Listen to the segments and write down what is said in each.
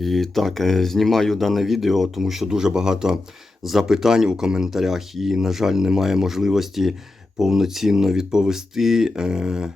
І так, е, знімаю дане відео, тому що дуже багато запитань у коментарях, і, на жаль, немає можливості повноцінно відповісти. Е,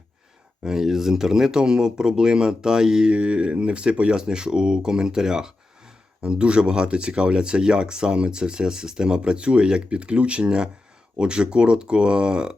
е, з інтернетом проблема, та і не все поясниш у коментарях. Дуже багато цікавляться, як саме ця вся система працює, як підключення. Отже, коротко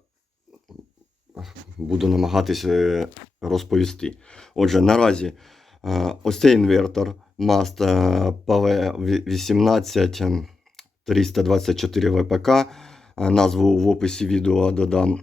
буду намагатися розповісти. Отже, наразі ось цей інвертор Е, PV18 324 ВПК. е, Назву в описі відео додам.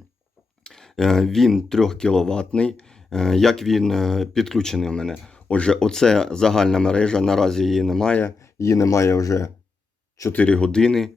Е, Він 3 кВт. Як він е, підключений у мене? Отже, оце загальна мережа. Наразі її немає. Її немає вже 4 години.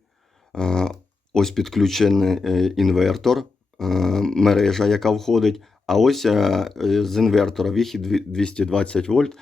Е, Ось підключений е, інвертор, е, мережа, яка входить. А ось е, е, з інвертора вихід 220 вольт.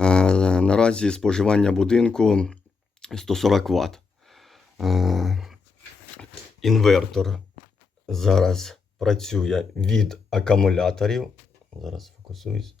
Е, Наразі споживання будинку 140 Вт. Е, Інвертор зараз працює від акумуляторів. Зараз фокусуюсь.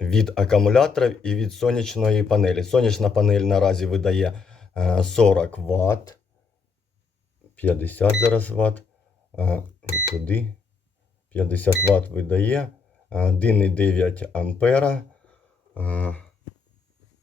Від акумуляторів і від сонячної панелі. Сонячна панель наразі видає е, 40 Вт. 50 зараз Вт. Е, Туди. 50 Вт видає. Е, 1,9 ампера. Е,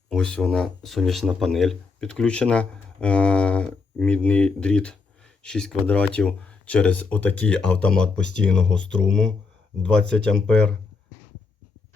Ось вона сонячна панель підключена. Е, Мідний дріт 6 квадратів через отакий автомат постійного струму 20 ампер.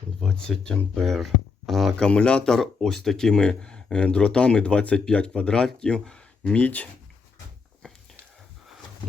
20 ампер. А акумулятор ось такими е, дротами 25 квадратів. Мідь.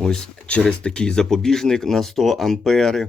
Ось через такий запобіжник на 100 ампер.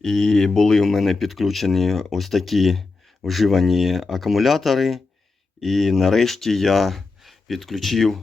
І були у мене підключені ось такі вживані акумулятори. І нарешті я підключив,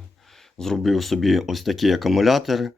зробив собі ось такий акумулятор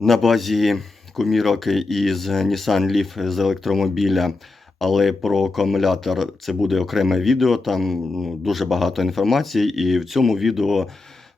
на базі комірок із Nissan Leaf з електромобіля. Але про акумулятор це буде окреме відео. Там ну, дуже багато інформації, і в цьому відео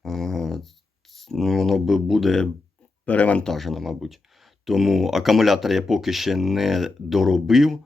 е, воно буде перевантажено, мабуть. Тому акумулятор я поки ще не доробив.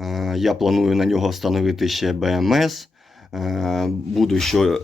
Е, Я планую на нього встановити ще BMS. Е, Буду ще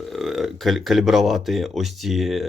калібрувати ось ці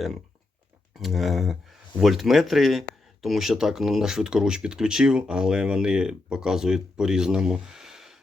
е, вольтметри, тому що так ну, на швидкоруч підключив, але вони показують по-різному.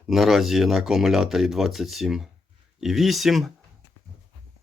Наразі на акумуляторі 27,8,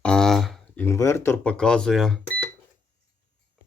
а інвертор показує.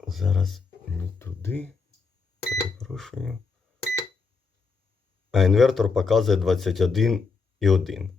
Зараз не туди. Перепрошую. А інвертор показує 21,1.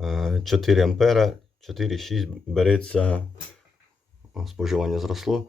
Е, 4 ампера, 4,6 береться. Споживання зросло.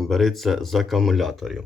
Береться з акумуляторів.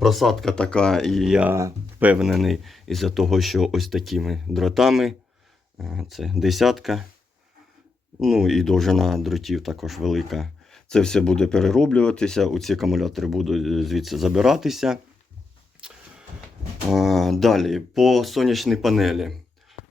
Просадка така, і я впевнений, із-за того, що ось такими дротами. Це десятка. Ну і довжина дротів також велика. Це все буде перероблюватися. У ці акумулятори будуть е, звідси забиратися. Далі, по сонячній панелі.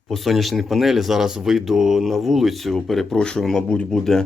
По сонячній панелі зараз вийду на вулицю. Перепрошую, мабуть, буде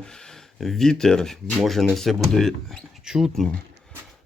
вітер. Може, не все буде чутно.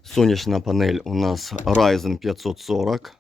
Сонячна панель у нас Ryzen 540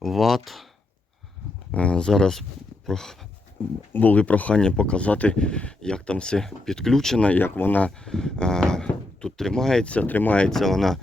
Вт. Е, Зараз були прохання показати, як там все підключено, як вона е, тут тримається. Тримається вона.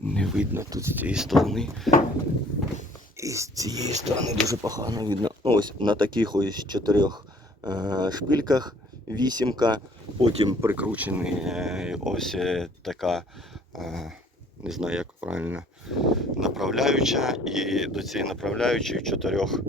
Не видно тут з цієї сторони. І з цієї сторони дуже погано видно. Ось на таких ось чотирьох е, шпильках вісімка. Потім прикручений е, ось е, така, не знаю як правильно, направляюча. І до цієї направляючої в чотирьох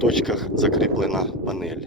точках закріплена панель.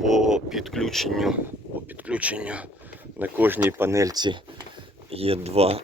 По підключенню, по підключенню на кожній панельці є два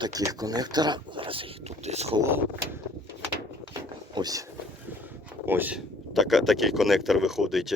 таких конектора. Зараз я їх тут десь сховав. Ось. Ось. Така, такий конектор виходить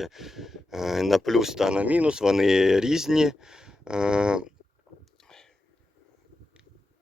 е, на плюс та на мінус. Вони різні. Е,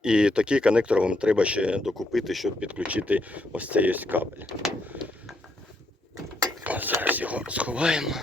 і такий конектор вам треба ще докупити, щоб підключити ось цей ось кабель. Зараз його сховаємо.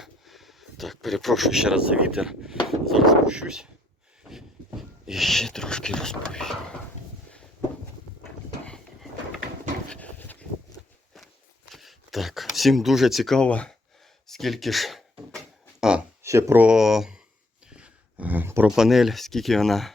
Так, перепрошую ще раз за вітер. Зараз спущусь. І ще трошки розповім. Так, всім дуже цікаво, скільки ж. А, ще про, про панель, скільки вона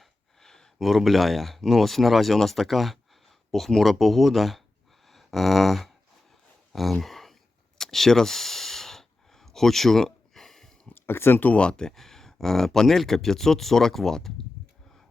виробляє. Ну, ось наразі у нас така похмура погода. А, а, ще раз хочу акцентувати. Е, Панелька 540 Вт.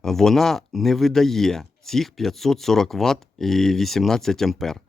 Вона не видає цих 540 Вт і 18 ампер.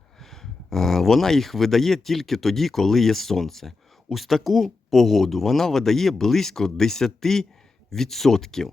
Е, Вона їх видає тільки тоді, коли є сонце. Ось таку погоду вона видає близько 10%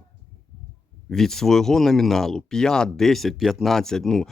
від свого номіналу. 5, 10, 15, ну,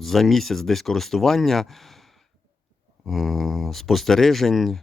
за місяць десь користування, е, спостережень.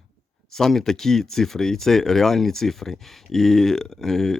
Саме такі цифри, і це реальні цифри. І е, е,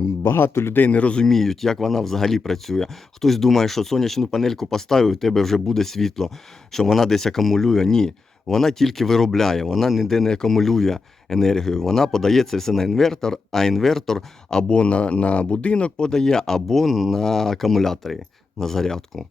багато людей не розуміють, як вона взагалі працює. Хтось думає, що сонячну панельку поставив, у тебе вже буде світло, що вона десь акумулює. Ні, вона тільки виробляє, вона ніде не акумулює енергію. Вона подає це все на інвертор, а інвертор або на, на будинок подає, або на акумуляторі на зарядку.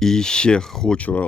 І ще хочу е,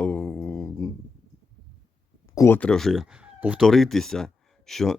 котре вже повторитися, що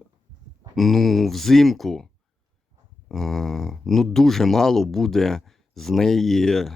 ну, взимку е, ну, дуже мало буде з неї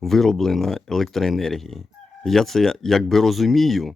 вироблено електроенергії. Я це якби розумію,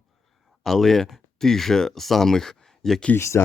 але тих же самих якихось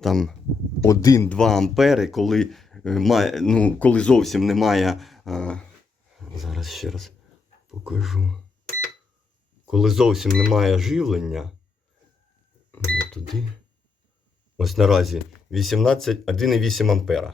там 1-2 ампери, коли, е, ну, коли зовсім немає. е, зараз ще раз покажу. Коли зовсім немає живлення, ну, туди. Ось наразі 18, 1,8 ампера.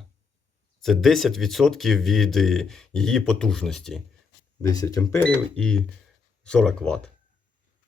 Це 10% від е, її потужності. 10 амперів і 40 Вт.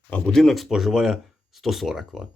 А будинок споживає 140 Вт.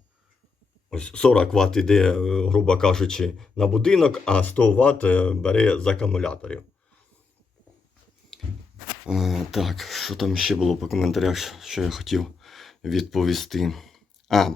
Ось 40 Вт йде, е, грубо кажучи, на будинок, а 100 Вт е, бере з акумуляторів. Так, що там ще було по коментарях, що я хотів відповісти. А,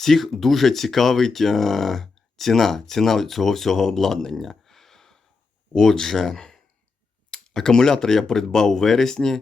всіх дуже цікавить е, ціна, ціна цього всього обладнання. Отже, акумулятор я придбав у вересні.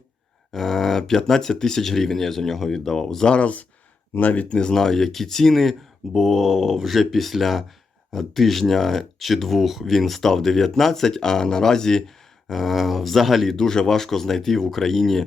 е, 15 тисяч гривень я за нього віддавав. Зараз навіть не знаю, які ціни, бо вже після е, тижня чи двох він став 19, а наразі е, взагалі дуже важко знайти в Україні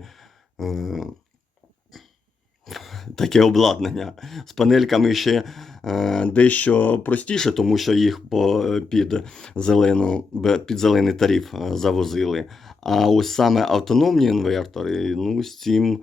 е, таке обладнання. З панельками ще е, дещо простіше, тому що їх по, під, зелену, під зелений тариф е, завозили. А ось саме автономні інвертори, ну, з цим,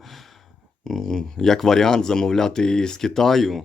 як варіант, замовляти з Китаю.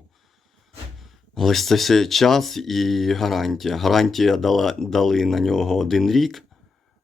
Але це все час і гарантія. Гарантія дала, дали на нього один рік.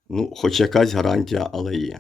Ну, хоч якась гарантія, але є.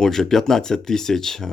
Отже, 15 тисяч е,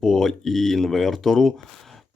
по інвертору.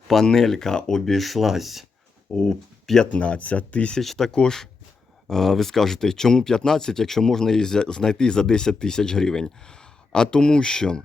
Панелька обійшлась у 15 тисяч також. Е, Ви скажете, чому 15, якщо можна її знайти за 10 тисяч гривень? А тому що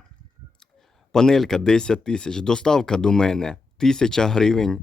панелька 10 тисяч, доставка до мене 1000 гривень.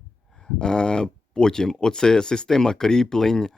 Е, Потім оце система кріплень,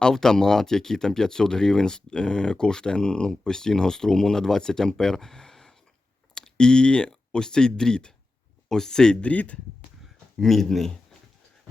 автомат, який там 500 гривень коштує ну, постійного струму на 20 ампер. І ось цей дріт. Ось цей дріт мідний,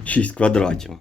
6 квадратів.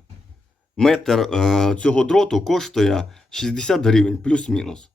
Метр е, цього дроту коштує 60 гривень плюс-мінус.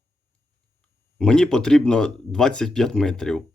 Мені потрібно 25 метрів.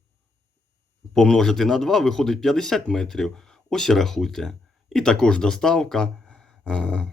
Помножити на 2 виходить 50 метрів. Ось і рахуйте. І також доставка. е,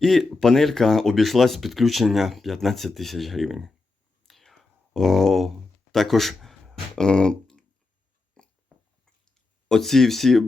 І панелька обійшлась підключення 15 тисяч гривень. О, також е, оці всі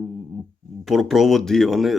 проводи, вони,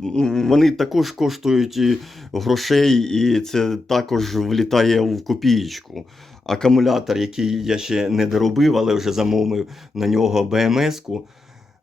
ну, вони також коштують і грошей, і це також влітає в копієчку. Акумулятор, який я ще не доробив, але вже замовив на нього БМС-ку,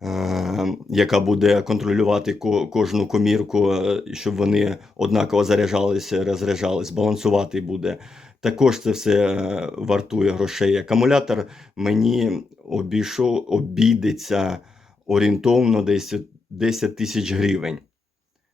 е, яка буде контролювати ко- кожну комірку, е, щоб вони однаково заряджалися, розряджались, балансувати буде. Також це все е, вартує грошей. Акумулятор мені обійшов, обійдеться орієнтовно десь 10 тисяч гривень.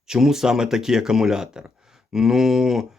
Чому саме такий акумулятор? Ну,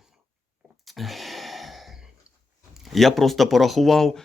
я просто порахував,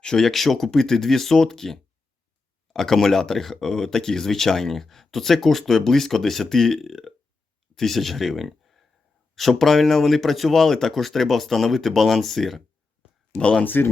що якщо купити дві сотки акумуляторів е, таких звичайних, то це коштує близько 10 тисяч гривень. Щоб правильно вони працювали, також треба встановити балансир. Балансир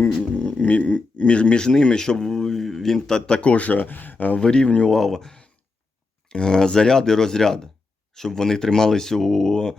між, між ними, щоб він та, також е, вирівнював е, заряд і розряд, щоб вони тримались у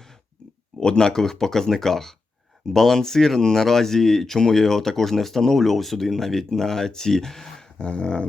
однакових показниках. Балансир наразі, чому я його також не встановлював сюди, навіть на ці е,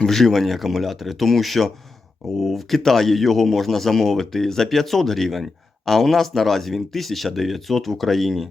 вживані акумулятори, тому що в Китаї його можна замовити за 500 гривень, а у нас наразі він 1900 в Україні.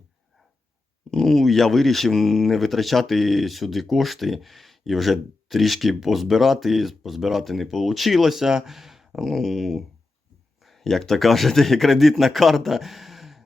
Ну, я вирішив не витрачати сюди кошти і вже трішки позбирати. Позбирати не вийшло. Ну, як то кажете, кредитна карта.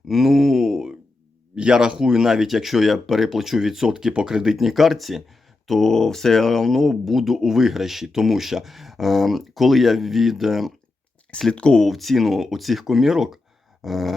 Ну, я рахую, навіть якщо я переплачу відсотки по кредитній картці, то все одно буду у виграші. Тому що е, коли я від е, слідковував ціну у цих комірок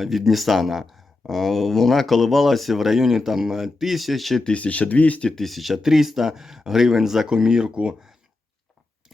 від Нісана, вона коливалася в районі там 1000, 1200, 1300 гривень за комірку.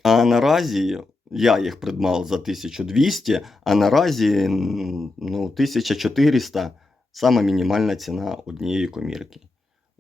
А наразі я їх придбав за 1200, а наразі ну, 1400 саме мінімальна ціна однієї комірки.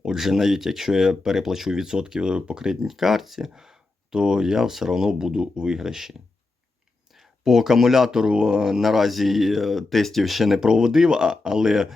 Отже, навіть якщо я переплачу відсотки по кредитній картці, то я все одно буду у виграші. По акумулятору е, наразі е, тестів ще не проводив, але е,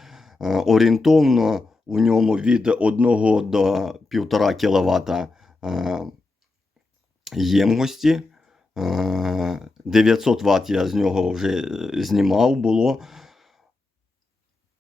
орієнтовно у ньому від 1 до 1,5 кВт ємності. Е, 900 Вт я з нього вже знімав було.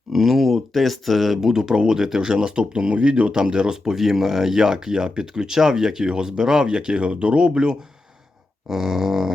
Ну, тест буду проводити вже в наступному відео, там, де розповім, як я підключав, як я його збирав, як я його дороблю.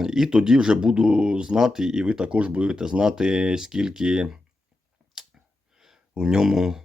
І тоді вже буду знати, і ви також будете знати, скільки у ньому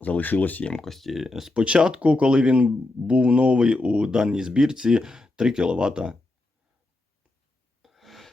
залишилось ємкості. Спочатку, коли він був новий у даній збірці, 3 кВт.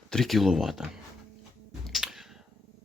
3 кВт.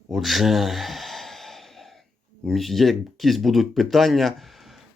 Отже, якісь будуть питання,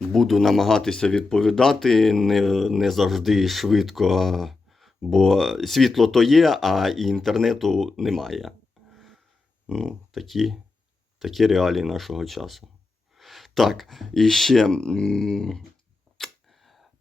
буду намагатися відповідати не, не завжди швидко, бо світло то є, а інтернету немає. Ну, такі, такі реалії нашого часу. Так, і ще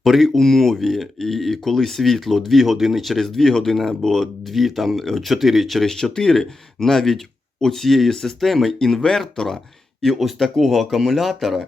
при умові, і коли світло 2 години через 2 години або 2, там, 4 через 4, навіть оцієї системи інвертора і ось такого акумулятора,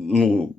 ну,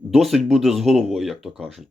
досить буде з головою, як то кажуть.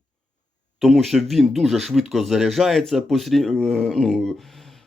Тому що він дуже швидко заряджається посрі... е, ну,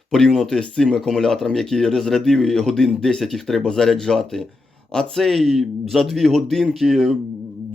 порівняти з цим акумулятором, який розрядив, і годин 10 їх треба заряджати. А цей за 2 годинки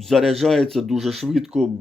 заряджається дуже швидко,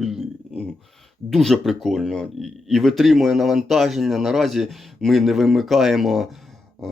ну, дуже прикольно. І витримує навантаження. Наразі ми не вимикаємо е,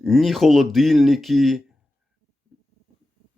ні холодильники,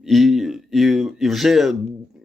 і, і, і вже,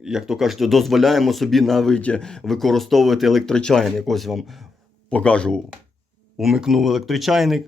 як то кажуть, дозволяємо собі навіть використовувати електрочайник. Ось вам покажу. Умикнув електрочайник.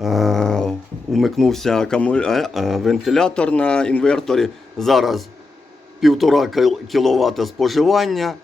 Е, Умикнувся е, е, вентилятор на інверторі. Зараз 1,5 кВт споживання.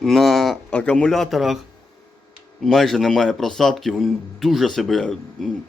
На акумуляторах майже немає просадки. Дуже себе,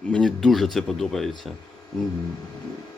мені дуже це подобається.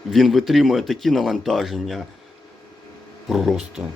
Він витримує такі навантаження. Просто.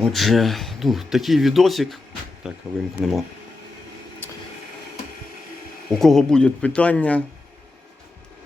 Отже, ну, такий відосик. Так, вимкнемо. У кого будуть питання,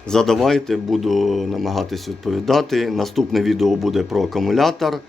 задавайте, буду намагатись відповідати. Наступне відео буде про акумулятор.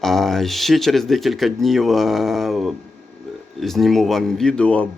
А ще через декілька днів е, зніму вам відео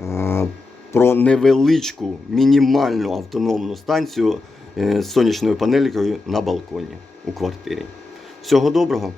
е, про невеличку мінімальну автономну станцію е, з сонячною панелькою на балконі у квартирі. Всього доброго!